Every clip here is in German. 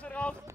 raus, raus!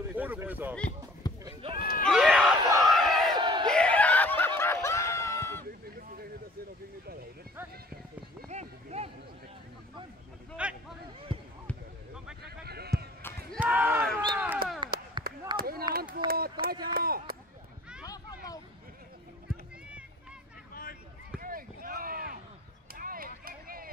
Ohne Bullsau. Schöne Antwort, weiter!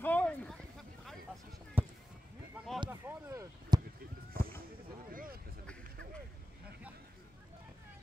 Achtung! Oh, da vorne!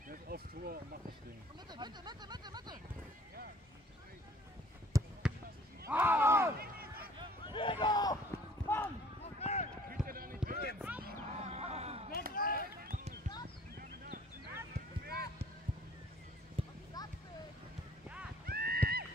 Jetzt aufs Tor und mach das Ding. Mitte, Mitte, Mitte, Mitte, Mitte. Ah! Diego! Komm!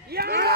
Ja! Ja!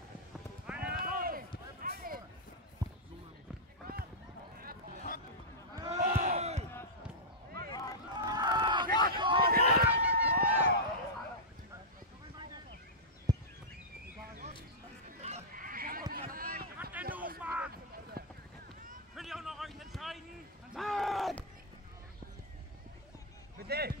Hey!